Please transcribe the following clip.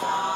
Shine.